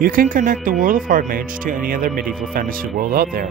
You can connect the world of Hardmage to any other medieval fantasy world out there.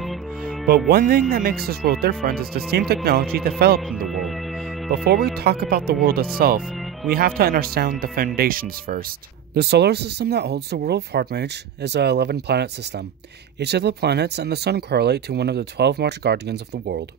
But one thing that makes this world different is the steam technology developed in the world. Before we talk about the world itself, we have to understand the foundations first. The solar system that holds the world of Hardmage is a 11 planet system. Each of the planets and the sun correlate to one of the 12 magic guardians of the world.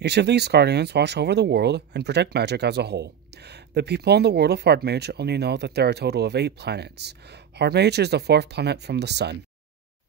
Each of these guardians watch over the world and protect magic as a whole. The people in the world of Hardmage only know that there are a total of 8 planets. Hardmage is the fourth planet from the sun.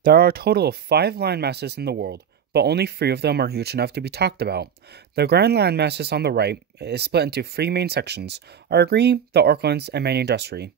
There are a total of 5 land masses in the world but only three of them are huge enough to be talked about. The Grand Land Masses on the right is split into three main sections Argree, the Orclands, and Manudustry.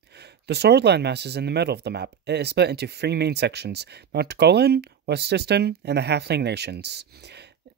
The Sword Land Mass is in the middle of the map. It is split into three main sections Mount Golan, Westistan, and the Halfling Nations.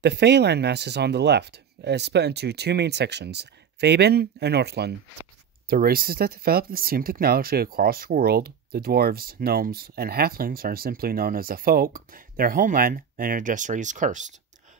The Fey Land Mass is on the left. It is split into two main sections Faben and Northland. The races that developed the steam technology across the world, the dwarves, gnomes, and halflings are simply known as the folk, their homeland, Manudustry is cursed.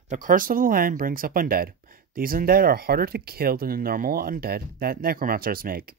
The curse of the land brings up undead. These undead are harder to kill than the normal undead that necromancers make.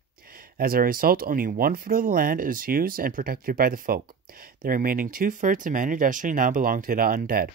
As a result, only one third of the land is used and protected by the folk. The remaining two thirds of Manudustry now belong to the undead,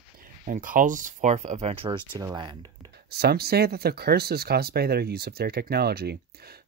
and calls forth adventurers to the land. Some say that the curse is caused by their use of their technology.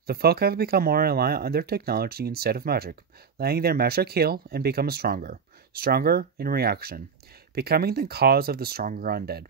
The folk have become more reliant on their technology instead of magic, letting their magic heal and become stronger, stronger in reaction, becoming the cause of the stronger undead.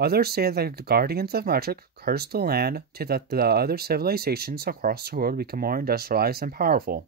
Others say that the guardians of magic cursed the land to that the other civilizations across the world become more industrialized and powerful,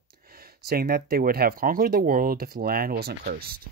saying that they would have conquered the world if the land wasn't cursed.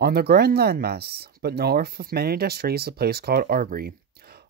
On the Grand Landmass, but north of Manudustry is a place called Argree.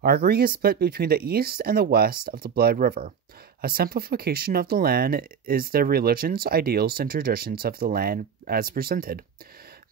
Argree is split between the east and the west of the Blood River. A simplification of the land is the religions, ideals, and traditions of the land as presented.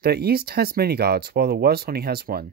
The East has many gods, while the West only has one.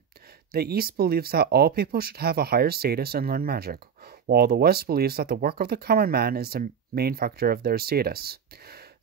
The East believes that all people should have a higher status and learn magic, while the West believes that the work of the common man is the main factor of their status.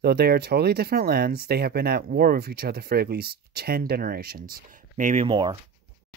Though they are totally different lands, they have been at war with each other for at least 10 generations, maybe more.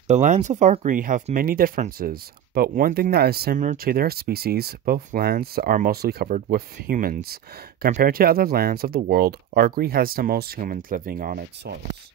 The lands of Argree have many differences, but one thing that is similar to their species, both lands are mostly covered with humans. Compared to other lands of the world, Argree has the most humans living on its soils.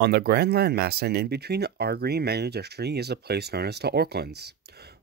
On the Grand Landmass and in between Argree and Manudustry is a place known as the Orclands.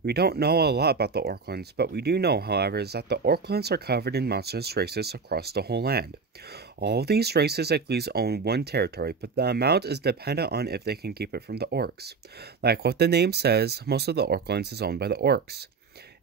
We don't know a lot about the Orclands, but we do know, however, is that the Orclands are covered in monstrous races across the whole land. All these races at least own one territory, but the amount is dependent on if they can keep it from the orcs. Like what the name says, most of the Orclands is owned by the orcs.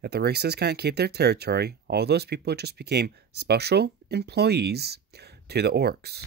If the races can't keep their territory, all those people just became special employees to the orcs.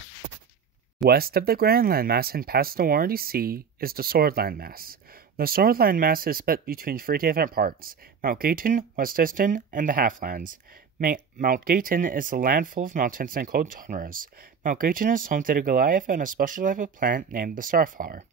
West of the Grand Landmass and past the Warondy Sea is the Sword Landmass. The Sword Landmass is split between three different parts Mount Gaten, Westistan, and the Halflands. Mount Gaten is a land full of mountains and cold tundras. Mount Gaten is home to the Goliath and a special type of plant named the Starflower.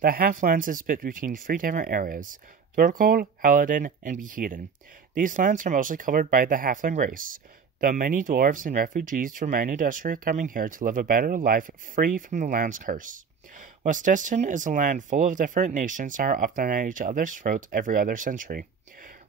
The Halflands is split between three different areas Thorkol, Halidon, and Beheden. These lands are mostly covered by the Halfling race. Though many dwarves and refugees from Manudustry are coming here to live a better life free from the land's curse. Westistan is a land full of different nations that are often at each other's throats every other century.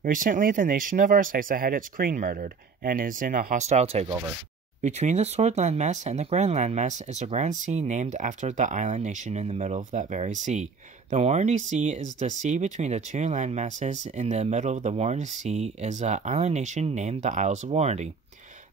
Recently, the nation of Arsaisa had its queen murdered and is in a hostile takeover. Between the Sword Landmass and the Grand Landmass is a grand sea named after the island nation in the middle of that very sea. The Warondy Sea is the sea between the two landmasses. In the middle of the Warondy Sea is an island nation named the Isles of Warondy.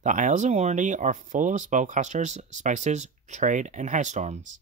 The Isles of Warondy are full of spellcasters, spices, trade, and high storms.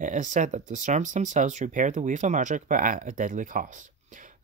It is said that the storms themselves repair the weave of magic but at a deadly cost.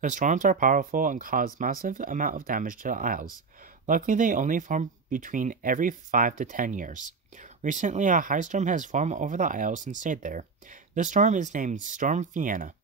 The storms are powerful and cause massive amount of damage to the isles. Luckily they only form between every 5 to 10 years. Recently a high storm has formed over the isles and stayed there. The storm is named Storm Fianna,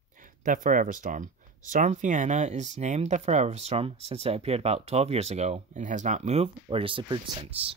the Forever Storm. Storm Fianna is named the Forever Storm since it appeared about 12 years ago and has not moved or disappeared since.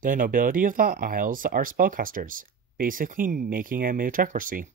The nobility of the Isles are spellcasters basically making a magicracy.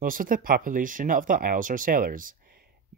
Most of the population of the Isles are sailors.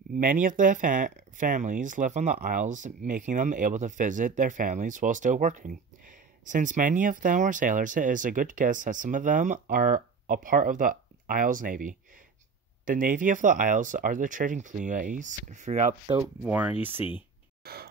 Many of the fa- families live on the Isles, making them able to visit their families while still working. Since many of them are sailors, it is a good guess that some of them are a part of the Isles Navy. The Navy of the Isles are the trading fleets throughout the Warondy Sea.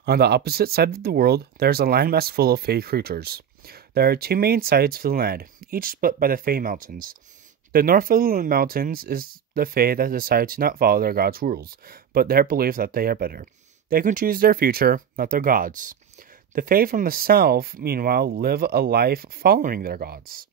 On the opposite side of the world, there is a landmass full of Fey creatures. There are two main sides to the land, each split by the Fey Mountains. The north of the mountains is the Fey that decide to not follow their god's rules, but their belief that they are better. They can choose their future, not their gods. The Fae from the south, meanwhile, live a life following their gods.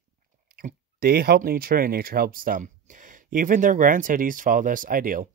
They help nature and nature helps them. Even their grand cities follow this ideal.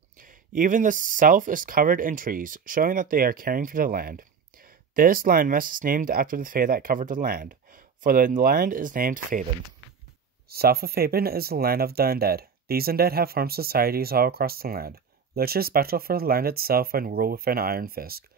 Even the south is covered in trees, showing that they are caring for the land. This landmass is named after the Fae that covered the land, for the land is named Faben. South of Faben is the land of the undead. These undead have formed societies all across the land. Liches special for the land itself and rule with an iron fist.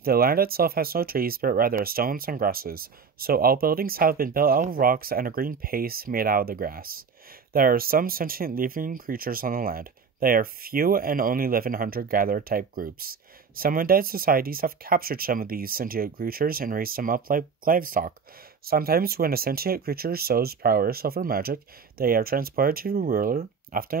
The land itself has no trees, but rather stones and grasses, so all buildings have been built out of rocks and a green paste made out of the grass. There are some sentient living creatures on the land. They are few and only live in hunter gatherer type groups. Some undead societies have captured some of these sentient creatures and raised them up like livestock. Sometimes, when a sentient creature shows prowess over magic, they are transported to a ruler, often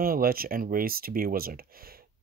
a lich, and raised to be a wizard.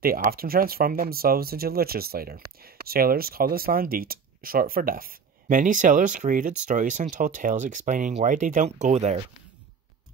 They often transform themselves into liches later. Sailors call this land Deat, short for death. Many sailors created stories and told tales explaining why they don't go there.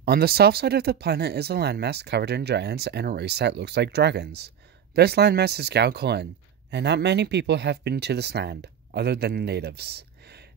On the south side of the planet is a landmass covered in giants and a race that looks like dragons. This landmass is Galcolden, and not many people have been to this land, other than the natives.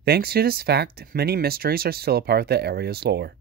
Thanks to this fact, many mysteries are still a part of the area's lore.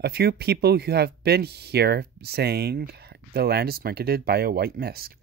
A few people who have been here saying the land is blanketed by a white mist.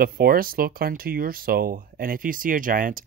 The forest look unto your soul, and if you see a giant,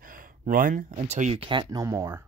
run until you can't no more.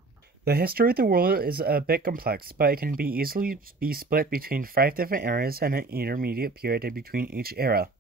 The history of the world is a bit complex, but it can be easily be split between five different eras and an intermediate period in between each era.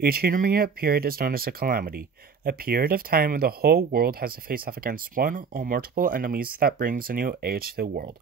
Each intermediate period is known as a calamity, a period of time when the whole world has to face off against one or multiple enemies that brings a new age to the world.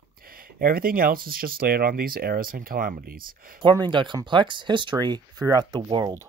Everything else is just layered on these eras and calamities, forming a complex history throughout the world.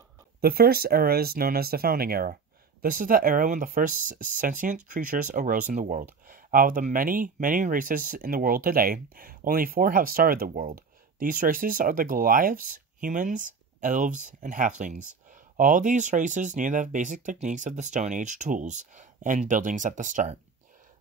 The first era is known as the Founding Era. This is the era when the first sentient creatures arose in the world. Out of the many, many races in the world today, only four have started the world. These races are the Goliaths, humans, elves, and halflings. All these races knew the basic techniques of the Stone Age tools and buildings at the start.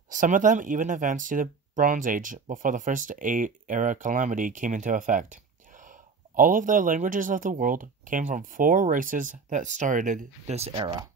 Some of them even advanced to the Bronze Age before the first era calamity came into effect. All of the languages of the world came from four races that started this era.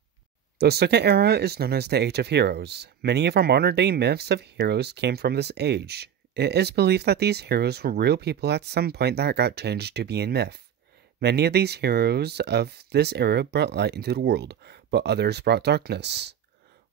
The second era is known as the Age of Heroes. Many of our modern day myths of heroes came from this age. It is believed that these heroes were real people at some point that got changed to be in myth. Many of these heroes of this era brought light into the world, but others brought darkness.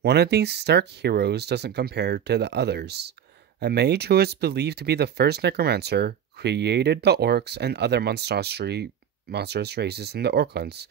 One of these dark heroes doesn't compare to the others. A mage who is believed to be the first necromancer created the orcs and other monstrosity, monstrous races in the Orclands.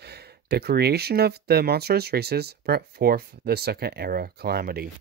The creation of the monstrous races brought forth the Second Era calamity.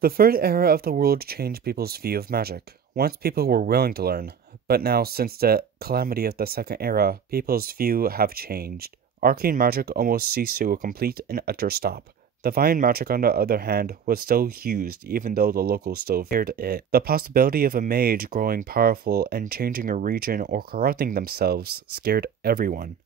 The Third Era of the world changed people's view of magic. Once people were willing to learn, but now, since the calamity of the Second Era, people's view have changed. Arcane magic almost ceased to a complete and utter stop. Divine magic, on the other hand, was still used, even though the locals still feared it. The possibility of a mage growing powerful and changing a region or corrupting themselves scared everyone.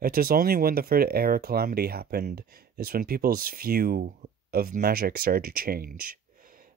It is only when the Third Era calamity happened is when people's view of magic started to change.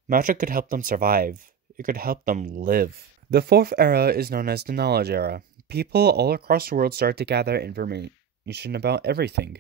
Magic could help them survive. It could help them live. The fourth era is known as the Knowledge Era. People all across the world start to gather information about everything.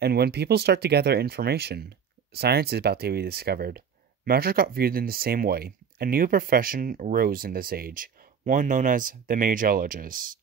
And when people start to gather information, science is about to be discovered. Magic got viewed in the same way. A new profession arose in this age, one known as the Mageologist.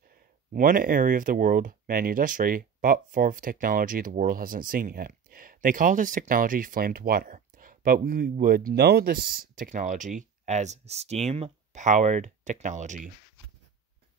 One area of the world, Manudustry, brought forth technology the world hasn't seen yet. They called this technology flamed water, but we would know this technology as steam powered technology.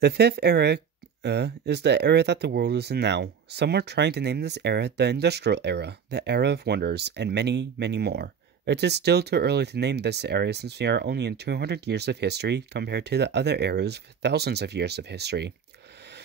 The fifth era uh, is the era that the world is in now. Some are trying to name this era the Industrial Era, the Era of Wonders, and many, many more. It is still too early to name this era since we are only in 200 years of history compared to the other eras with thousands of years of history.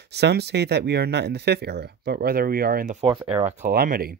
Some say that we are not in the fifth era, but rather we are in the fourth era calamity.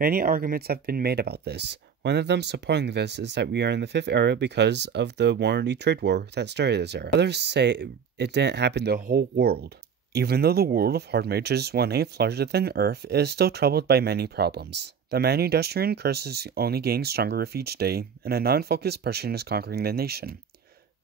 Many arguments have been made about this. One of them supporting this is that we are in the fifth era because of the Warondy trade war that started this era. Others say it didn't happen to the whole world. Even though the world of Hardmage is one eighth larger than Earth, it is still troubled by many problems. The Manudstrian curse is only getting stronger with each day, and a non-focused person is conquering the nation.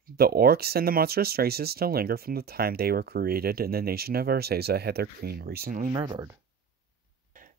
The orcs and the monstrous races still linger from the time they were created and the nation of Ursaza had their queen recently murdered.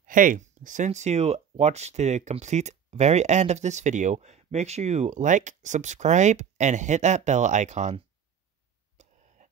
Hey, since you watched the complete very end of this video, make sure you like, subscribe, and hit that bell icon.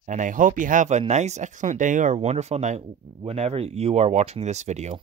And I hope you have a nice, excellent day or wonderful night whenever you are watching this video.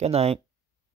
Good night.